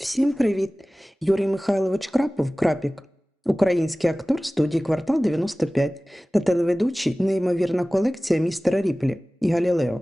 Всім привіт! Юрій Михайлович Крапов, Крапік, український актор студії Квартал 95 та телеведучий Неймовірна колекція містера Ріплі і Галілео.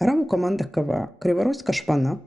Грав у командах КВА Криворозька Шпана,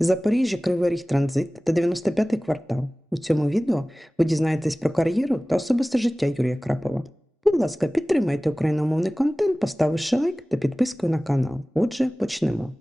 Запоріжжя Кривий Ріг Транзит та 95-й квартал. У цьому відео ви дізнаєтесь про кар'єру та особисте життя Юрія Крапова. Будь ласка, підтримайте україномовний контент, поставивши лайк та підпискою на канал. Отже, почнемо.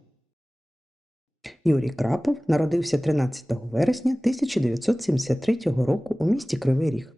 Юрій Крапов народився 13 вересня 1973 року у місті Кривий Ріг.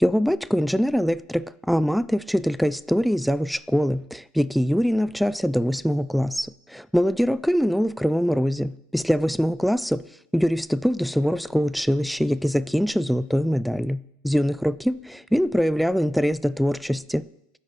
Його батько інженер-електрик, а мати вчителька історії завуч школи, в якій Юрій навчався до 8 класу. Молоді роки минули в Кривому Розі. Після 8 класу Юрій вступив до Суворовського училища, яке закінчив золотою медаллю. З юних років він проявляв інтерес до творчості,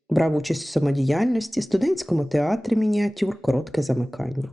брав участь у самодіяльності, студентському театрі мініатюр Коротке замикання.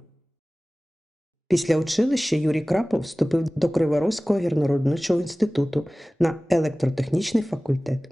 Після училища Юрій Крапов вступив до Криворозького гірнородничого інституту на електротехнічний факультет.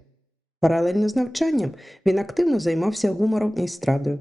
Паралельно з навчанням він активно займався гумором і естрадою.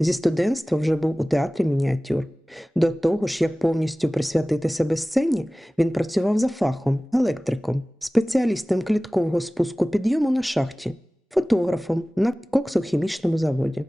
Зі студентства вже був у театрі мініатюр. До того ж, як повністю присвятити себе сцені, він працював за фахом, електриком, спеціалістом кліткового спуску підйому на шахті, фотографом на коксохімічному заводі.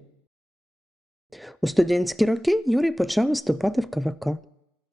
У студентські роки Юрій почав виступати в КВК.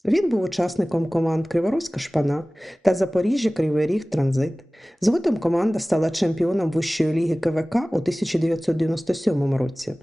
Він був учасником команд Криворозька Шпана та Запоріжжя Кривий Ріг Транзит. Згодом команда стала чемпіоном Вищої ліги КВК у 1997 році.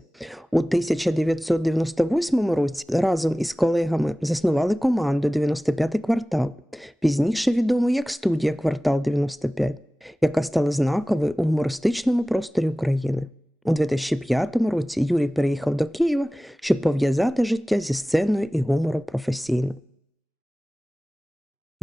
У 1998 році разом із колегами заснували команду 95-й квартал, пізніше відому як студія Квартал 95, яка стала знаковою у гумористичному просторі України. У 2005 році Юрій переїхав до Києва, щоб пов'язати життя зі сценою і гумором професійно.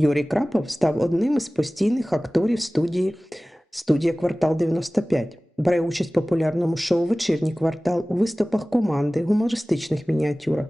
Юрій Крапов став одним із постійних акторів студії студія Квартал 95. Бере участь в популярному шоу Вечірній квартал у виступах команди, гумористичних мініатюрах.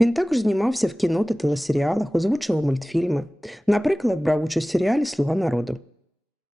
Він також знімався в кіно та телесеріалах, озвучував мультфільми. Наприклад, брав участь у серіалі Слуга народу.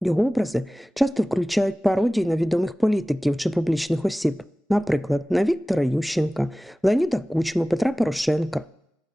Його образи часто включають пародії на відомих політиків чи публічних осіб, наприклад, на Віктора Ющенка, Леоніда Кучму, Петра Порошенка.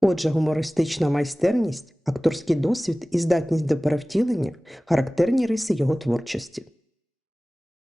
Отже, гумористична майстерність, акторський досвід і здатність до перевтілення характерні риси його творчості.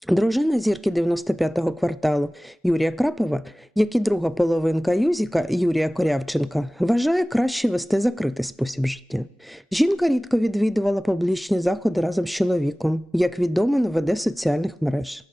Дружина зірки 95-го кварталу Юрія Крапова, як і друга половинка Юзіка Юрія Корявченка, вважає краще вести закритий спосіб життя. Жінка рідко відвідувала публічні заходи разом з чоловіком, як відомо, не веде соціальних мереж.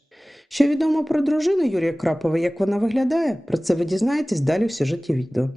Що відомо про дружину Юрія Крапова, як вона виглядає, про це ви дізнаєтесь далі в сюжеті відео.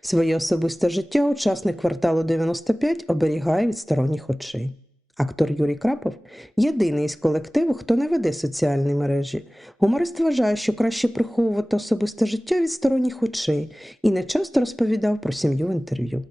Своє особисте життя учасник кварталу 95 оберігає від сторонніх очей. Актор Юрій Крапов єдиний із колективу, хто не веде соціальні мережі. Гуморист вважає, що краще приховувати особисте життя від сторонніх очей і не часто розповідав про сім'ю в інтерв'ю.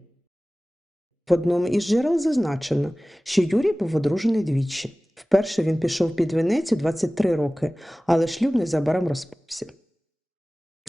В одному із джерел зазначено, що Юрій був одружений двічі. Вперше він пішов під венець у 23 роки, але шлюб незабаром розпався.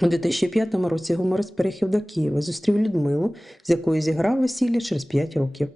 У 2005 році гуморист переїхав до Києва, зустрів Людмилу, з якою зіграв весілля через 5 років.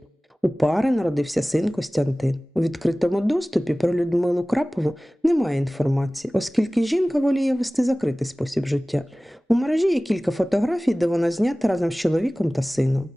У пари народився син Костянтин. У відкритому доступі про Людмилу Крапову немає інформації, оскільки жінка воліє вести закритий спосіб життя. У мережі є кілька фотографій, де вона знята разом з чоловіком та сином.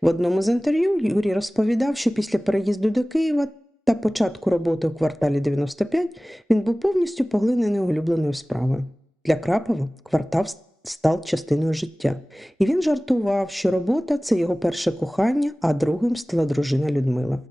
В одному з інтерв'ю Юрій розповідав, що після переїзду до Києва та початку роботи у кварталі 95 він був повністю поглинений улюбленою справою. Для Крапова квартал став частиною життя, і він жартував, що робота це його перше кохання, а другим стала дружина Людмила.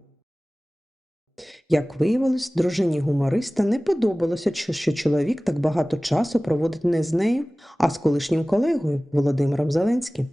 Як виявилось, дружині гумориста не подобалося, що чоловік так багато часу проводить не з нею, а з колишнім колегою Володимиром Зеленським.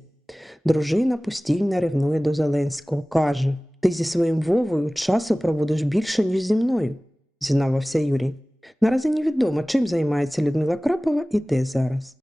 Дружина постійно ревнує до Зеленського. Каже: Ти зі своїм Вовою часу проводиш більше, ніж зі мною, зізнавався Юрій. Наразі невідомо, чим займається Людмила Крапова і де зараз.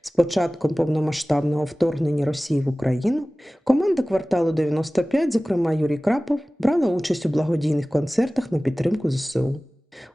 З початком повномасштабного вторгнення Росії в Україну команда кварталу 95, зокрема Юрій Крапов, брала участь у благодійних концертах на підтримку ЗСУ.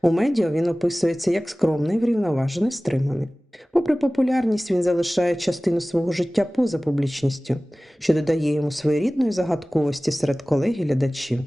У медіа він описується як скромний, врівноважений, стриманий. Попри популярність, він залишає частину свого життя поза публічністю, що додає йому своєрідної загадковості серед колег і глядачів.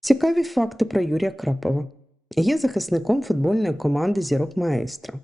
Цікаві факти про Юрія Крапова. Є захисником футбольної команди Зірок Маестро,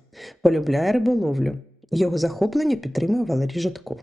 полюбляє риболовлю. Його захоплення підтримує Валерій Житков.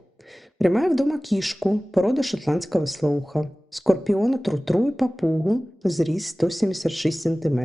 Тримає вдома кішку, порода шотландська веслоуха, скорпіона трутру і папугу, зріст 176 см.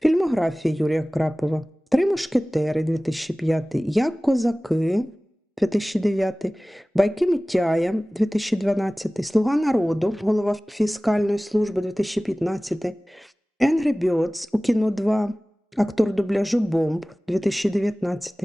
Фільмографія Юрія Крапова. Три мушкетери 2005, Як козаки 2009, Байки Митяя 2012, Слуга народу, голова фіскальної служби 2015, Angry Birds у кіно 2, актор дубляжу Бомб 2019.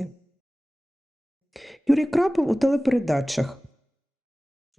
Юрій Крапов у телепередачах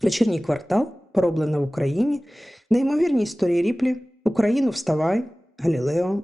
Вечірній квартал, пороблена в Україні, Неймовірні історії Ріплі, Україну вставай, Галілео.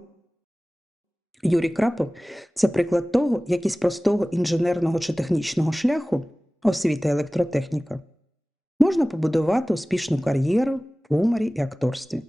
Юрій Крапов це приклад того, як із простого інженерного чи технічного шляху освіта електротехніка можна побудувати успішну кар'єру в гуморі і акторстві.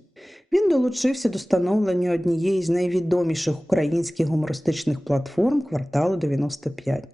Він долучився до становлення однієї з найвідоміших українських гумористичних платформ кварталу 95.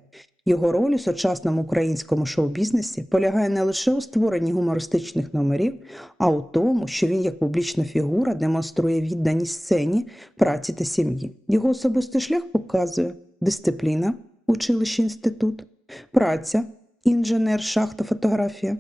Його роль у сучасному українському шоу-бізнесі полягає не лише у створенні гумористичних номерів, а у тому, що він як публічна фігура демонструє відданість сцені, праці та сім'ї. Його особистий шлях показує дисципліна, училище інститут, праця, інженер, шахта, фотографія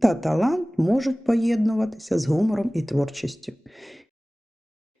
та талант можуть поєднуватися з гумором і творчістю.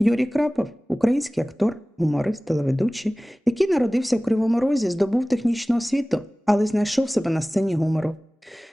Юрій Крапов український актор, гуморист, телеведучий, який народився в Кривому Розі, здобув технічну освіту, але знайшов себе на сцені гумору.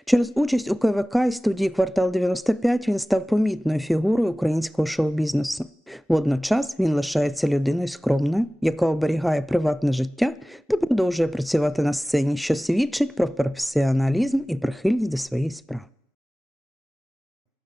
Через участь у КВК і студії Квартал 95 він став помітною фігурою українського шоу-бізнесу. Водночас він лишається людиною скромною, яка оберігає приватне життя та продовжує працювати на сцені, що свідчить про професіоналізм і прихильність до своєї справи.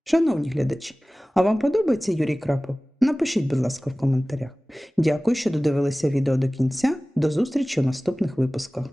Шановні глядачі, а вам подобається Юрій Крапов? Напишіть, будь ласка, в коментарях. Дякую, що додивилися відео до кінця. До зустрічі у наступних випусках.